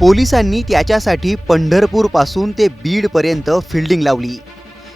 पोलिसांनी त्याच्यासाठी पंढरपूरपासून ते बीडपर्यंत फिल्डिंग लावली.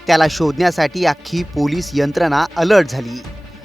त्याला शोधण्यासाठी अख्खी पोलीस यंत्रणा अलर्ट झाली.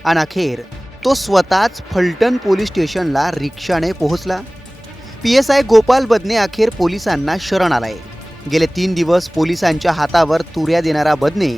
आणि अखेर तो स्वतःच फलटण पोलीस स्टेशनला रिक्षाने पोहोचला. P S I Gopal Badne अखेर पोलिसांना शरण आलाय. गेले तीन दिवस पोलिसांच्या हातावर तुऱ्या देणारा बदने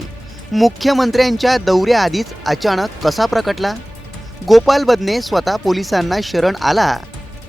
मुख्यमंत्र्यांच्या दौऱ्याआधीच अचानक कसा प्रकटला? गोपाल बदने स्वतः पोलिसांना शरण आला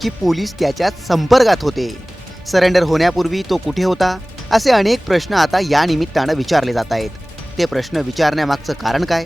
की पोलीस त्याच्यात संपर्कात होते. सरेंडर होण्यापूर्वी तो कुठे होता? असे अनेक प्रश्न आता या निमित्तानं विचारले जात आहेत. ते प्रश्न विचारण्यामागचं कारण काय?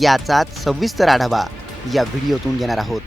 याचाच सविस्तर आढावा या व्हिडिओतून घेणार आहोत.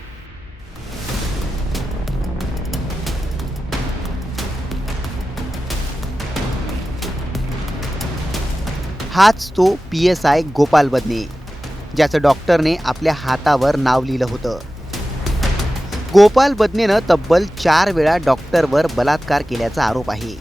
हाच तो P S I Gopal Badne ज्याचं डॉक्टरने आपल्या हातावर नाव लिहिलं होतं. गोपाल बदनेनं तब्बल चार वेळा डॉक्टरवर बलात्कार केल्याचा आरोप आहे.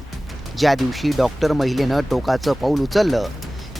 ज्या दिवशी डॉक्टर महिलेनं टोकाचं पाऊल उचललं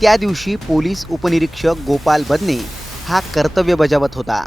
त्या दिवशी पोलीस उपनिरीक्षक गोपाल बदने हा कर्तव्य बजावत होता.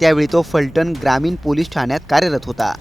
त्यावेळी तो फलटण ग्रामीण पोलीस ठाण्यात कार्यरत होता.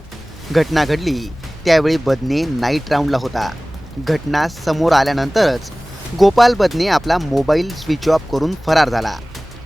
घटना घडली त्यावेळी बदने नाईट राऊंडला होता. घटना समोर आल्यानंतरच गोपाल बदने आपला मोबाईल स्विच ऑफ करून फरार झाला.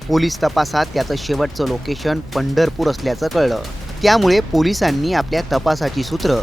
पोलीस तपासात त्याचं शेवटचं लोकेशन पंढरपूर असल्याचं कळलं. त्यामुळे पोलिसांनी आपल्या तपासाची सूत्र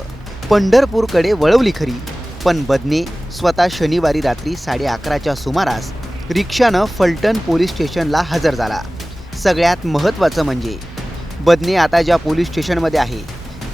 पंढरपूरकडे वळवली खरी. पण बदने स्वतः शनिवारी रात्री साडे अकराच्या सुमारास रिक्षानं फलटण पोलीस स्टेशनला हजर झाला. सगळ्यात महत्त्वाचं म्हणजे बदने आता ज्या पोलीस स्टेशनमध्ये आहे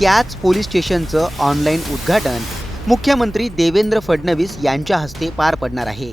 त्याच पोलीस स्टेशनचं ऑनलाईन उद्घाटन मुख्यमंत्री देवेंद्र फडणवीस यांच्या हस्ते पार पडणार आहे.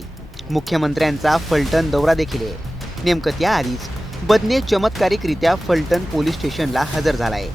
मुख्यमंत्र्यांचा फलटण दौरा देखील आहे. नेमकं त्याआधीच बदने चमत्कारिकरित्या फलटण पोलीस स्टेशनला हजर झाला आहे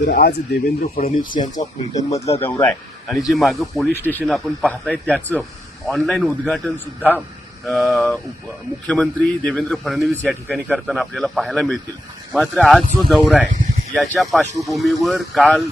तर आज देवेंद्र फडणवीस यांचा फलटणमधला दौरा आहे. आणि जे मागं पोलीस स्टेशन आपण पाहताय त्याचं ऑनलाईन उद्घाटन सुद्धा उप- मुख्यमंत्री देवेंद्र फडणवीस या ठिकाणी करताना आपल्याला पाहायला मिळतील. मात्र आज जो दौरा आहे याच्या पार्श्वभूमीवर काल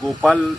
गोपाल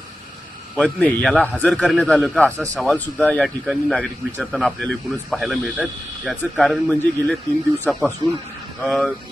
पदने याला हजर करण्यात आलं का? असा सवाल सुद्धा या ठिकाणी नागरिक विचारताना आपल्याला एकूणच पाहायला मिळत आहेत याचं कारण म्हणजे गेल्या तीन दिवसापासून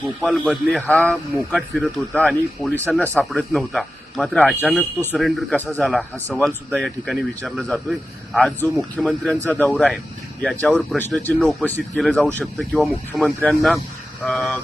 गोपाल बदने हा मोकाट फिरत होता आणि पोलिसांना सापडत नव्हता. मात्र अचानक तो सरेंडर कसा झाला हा सवाल सुद्धा या ठिकाणी विचारला जातोय. आज जो मुख्यमंत्र्यांचा दौरा आहे याच्यावर प्रश्नचिन्ह उपस्थित केलं जाऊ शकतं किंवा मुख्यमंत्र्यांना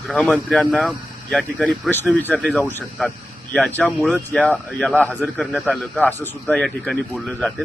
गृहमंत्र्यांना या ठिकाणी प्रश्न विचारले जाऊ शकतात. याच्यामुळंच या याला हजर करण्यात आलं का असं सुद्धा या ठिकाणी बोललं जाते.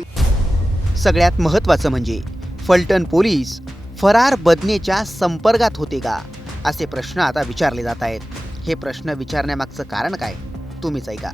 सगळ्यात महत्त्वाचं म्हणजे फलटण पोलीस फरार बदनेच्या संपर्कात होते का असे प्रश्न आता विचारले जात आहेत. हे प्रश्न विचारण्यामागचं कारण काय तुम्हीच ऐका.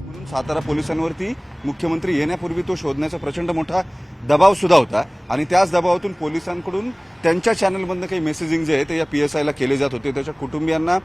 म्हणून सातारा पोलिसांवरती मुख्यमंत्री येण्यापूर्वी तो शोधण्याचा प्रचंड मोठा दबाव सुद्धा होता आणि त्याच दबावातून पोलिसांकडून त्यांच्या चॅनलमधनं काही मेसेजिंग जे आहे ते या पी एस आयला केले जात होते. त्याच्या कुटुंबियांना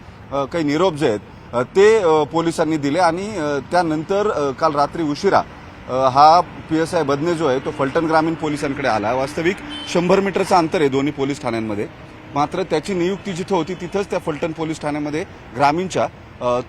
काही निरोप जे आहेत ते पोलिसांनी दिले आणि त्यानंतर काल रात्री उशिरा हा पी एस आय बदने जो आहे तो फलटण ग्रामीण पोलिसांकडे आला. वास्तविक शंभर मीटरचं अंतर आहे दोन्ही पोलीस ठाण्यांमध्ये. मात्र त्याची नियुक्ती जिथं होती तिथंच त्या फलटण पोलीस ठाण्यामध्ये ग्रामीणच्या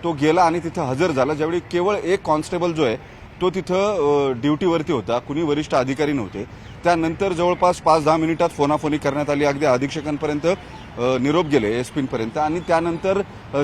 तो गेला आणि तिथं हजर झाला ज्यावेळी केवळ एक कॉन्स्टेबल जो आहे तो तिथं ड्युटीवरती होता. कुणी वरिष्ठ अधिकारी नव्हते. त्यानंतर जवळपास पाच दहा मिनिटात फोनाफोनी करण्यात आली. अगदी अधीक्षकांपर्यंत निरोप गेले एसपींपर्यंत आणि त्यानंतर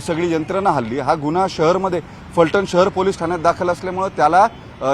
सगळी यंत्रणा हल्ली. हा गुन्हा शहरमध्ये फलटण शहर पोलीस ठाण्यात दाखल असल्यामुळं त्याला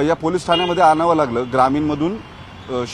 या पोलीस ठाण्यामध्ये आणावं लागलं ग्रामीणमधून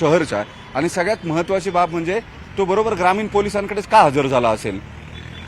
शहरच्या. आणि सगळ्यात महत्वाची बाब म्हणजे तो बरोबर ग्रामीण पोलिसांकडेच का हजर झाला असेल?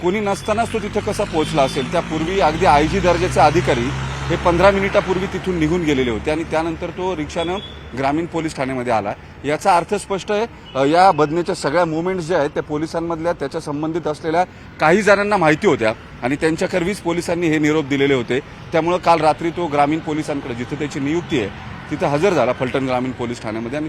कोणी नसतानाच तो तिथं कसा पोहोचला असेल? त्यापूर्वी अगदी आय जी दर्जाचे अधिकारी हे पंधरा मिनिटापूर्वी तिथून निघून गेलेले होते आणि त्यानंतर तो रिक्षानं ग्रामीण पोलीस ठाण्यामध्ये आला. याचा अर्थ स्पष्ट आहे या बदनेच्या सगळ्या मुवमेंट्स ज्या आहेत त्या पोलिसांमधल्या त्याच्या संबंधित असलेल्या काही जणांना माहिती होत्या आणि त्यांच्याकरवीच पोलिसांनी हे निरोप दिलेले होते. त्यामुळे काल रात्री तो ग्रामीण पोलिसांकडे जिथे त्याची नियुक्ती आहे तिथं हजर झाला फलटण ग्रामीण पोलीस ठाण्यामध्ये आणि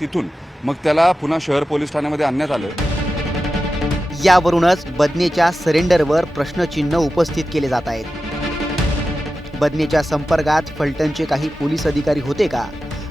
तिथून मग त्याला पुन्हा शहर पोलीस ठाण्यामध्ये आणण्यात आलं. यावरूनच बदनेच्या सरेंडरवर प्रश्नचिन्ह उपस्थित केले जात आहेत. बदनेच्या संपर्कात फलटणचे काही पोलीस अधिकारी होते का?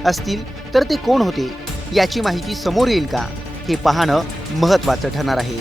असतील तर ते कोण होते? याची माहिती समोर येईल का? हे पाहणं महत्त्वाचं ठरणार आहे.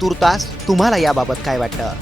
तुर्तास तुम्हाला याबाबत काय वाटतं?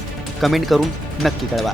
कमेंट करून नक्की कळवा.